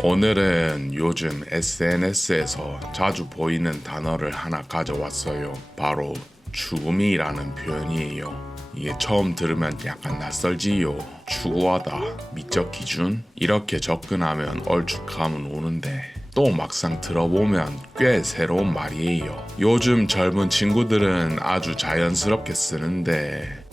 오늘은 요즘 SNS에서 자주 보이는 단어를 하나 가져왔어요. 바로 죽음이라는 표현이에요. 이게 처음 들으면 약간 낯설지요. 추구하다, 미적 기준 이렇게 접근하면 얼쭉함은 오는데 또 막상 들어보면 꽤 새로운 말이에요. 요즘 젊은 친구들은 아주 자연스럽게 쓰는데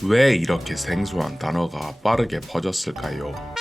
왜 이렇게 생소한 단어가 빠르게 퍼졌을까요?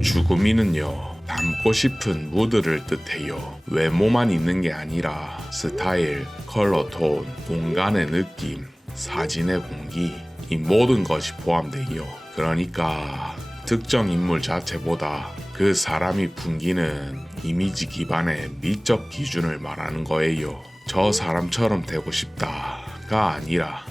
죽음이는요, 닮고 싶은 무드를 뜻해요. 외모만 있는 게 아니라 스타일, 컬러 톤, 공간의 느낌, 사진의 공기, 이 모든 것이 포함돼요. 그러니까 특정 인물 자체보다 그 사람이 풍기는 이미지 기반의 미적 기준을 말하는 거예요. 저 사람처럼 되고 싶다가 아니라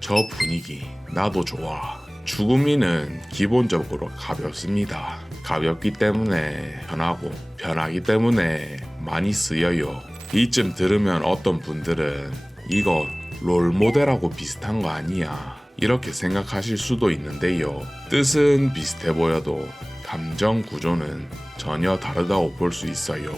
저 분위기, 나도 좋아. 죽음이는 기본적으로 가볍습니다. 가볍기 때문에 편하고 편하기 때문에 많이 쓰여요. 이쯤 들으면 어떤 분들은 이거 롤 모델하고 비슷한 거 아니야. 이렇게 생각하실 수도 있는데요. 뜻은 비슷해 보여도 감정 구조는 전혀 다르다고 볼 수 있어요.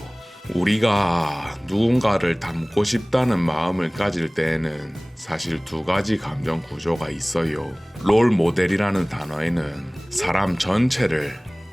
우리가 누군가를 닮고 싶다는 마음을 가질 때에는 사실 두 가지 감정 구조가 있어요. 롤 모델이라는 단어에는 사람 전체를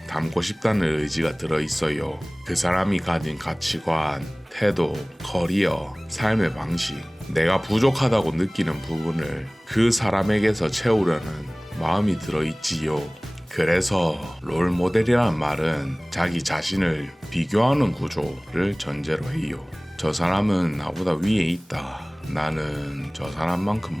닮고 싶다는 의지가 들어 있어요. 그 사람이 가진 가치관, 태도, 커리어, 삶의 방식, 내가 부족하다고 느끼는 부분을 그 사람에게서 채우려는 마음이 들어 있지요. 그래서 롤 모델이라는 말은 자기 자신을 비교하는 구조를 전제로 해요. 저 사람은 나보다 위에 있다. 나는 저 사람만큼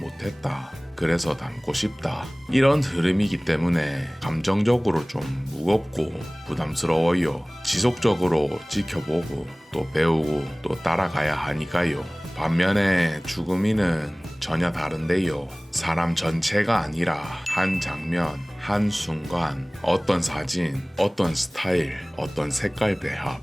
못했다. 그래서 닮고 싶다. 이런 흐름이기 때문에 감정적으로 좀 무겁고 부담스러워요. 지속적으로 지켜보고 또 배우고 또 따라가야 하니까요. 반면에 죽음이는 전혀 다른데요. 사람 전체가 아니라 한 장면, 한 순간, 어떤 사진, 어떤 스타일, 어떤 색깔 배합,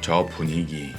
저 분위기,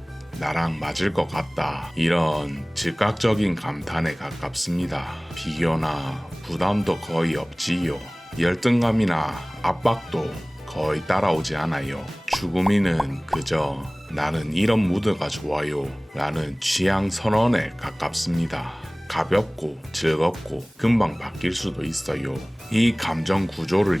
나랑 맞을 것 같다. 이런 즉각적인 감탄에 가깝습니다. 비교나 부담도 거의 없지요. 열등감이나 압박도 거의 따라오지 않아요. 죽음이는 그저 나는 이런 무드가 좋아요. 라는 취향 선언에 가깝습니다. 가볍고 즐겁고 금방 바뀔 수도 있어요. 이 감정 구조를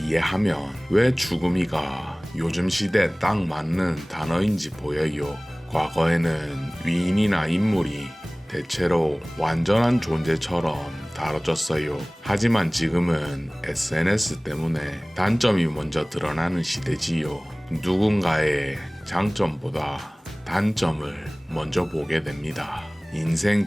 이해하면 왜 죽음이가 요즘 시대에 딱 맞는 단어인지 보여요. 과거에는 위인이나 인물이 대체로 완전한 존재처럼 다뤄졌어요. 하지만 지금은 SNS 때문에 단점이 먼저 드러나는 시대지요. 누군가의 장점보다 단점을 먼저 보게 됩니다. 인생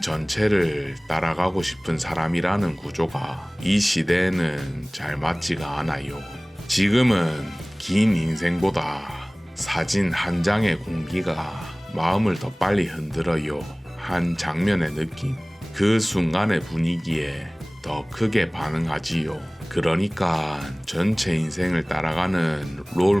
전체를 따라가고 싶은 사람이라는 구조가 이 시대에는 잘 맞지가 않아요. 지금은 긴 인생보다 사진 한 장의 공기가 마음을 더 빨리 흔들어요. 한 장면의 느낌, 그 순간의 분위기에 더 크게 반응하지요. 그러니까 전체 인생을 따라가는 롤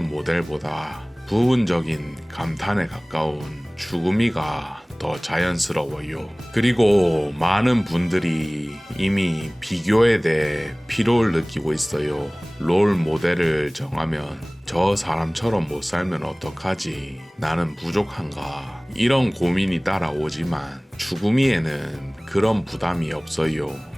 모델보다 부분적인 감탄에 가까운 죽음이가 더 자연스러워요. 그리고 많은 분들이 이미 비교에 대해 피로를 느끼고 있어요. 롤 모델을 정하면 저 사람처럼 못 살면 어떡하지? 나는 부족한가? 이런 고민이 따라오지만 죽음이에는 그런 부담이 없어요.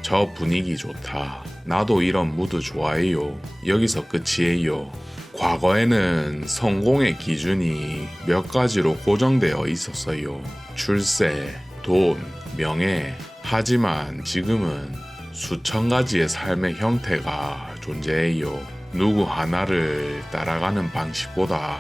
저 분위기 좋다. 나도 이런 무드 좋아해요. 여기서 끝이에요. 과거에는 성공의 기준이 몇 가지로 고정되어 있었어요. 출세, 돈, 명예. 하지만 지금은 수천 가지의 삶의 형태가 존재해요. 누구 하나를 따라가는 방식보다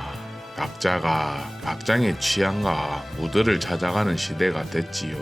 각자가 각장의 취향과 무드를 찾아가는 시대가 됐지요.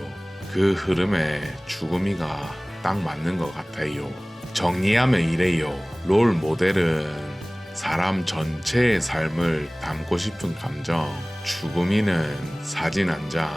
그 흐름에 죽음이가 딱 맞는 것 같아요. 정리하면 이래요. 롤 모델은 사람 전체의 삶을 담고 싶은 감정, 죽음이는 사진 한 장,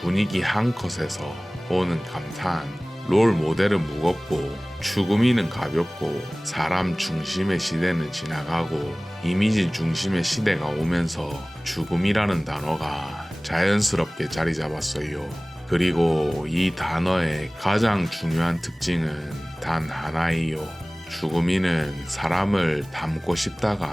분위기 한 컷에서 오는 감탄, 롤 모델은 무겁고 죽음이는 가볍고 사람 중심의 시대는 지나가고 이미지 중심의 시대가 오면서 죽음이라는 단어가 자연스럽게 자리 잡았어요. 그리고 이 단어의 가장 중요한 특징은 단 하나예요. 죽음이는 사람을 닮고 싶다가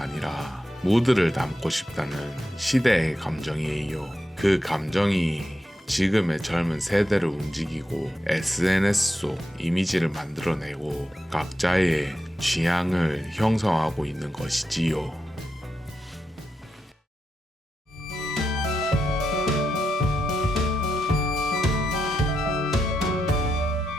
아니라 무드를 담고 싶다는 시대의 감정이에요. 그 감정이 지금의 젊은 세대를 움직이고 SNS 속 이미지를 만들어내고 각자의 취향을 형성하고 있는 것이지요.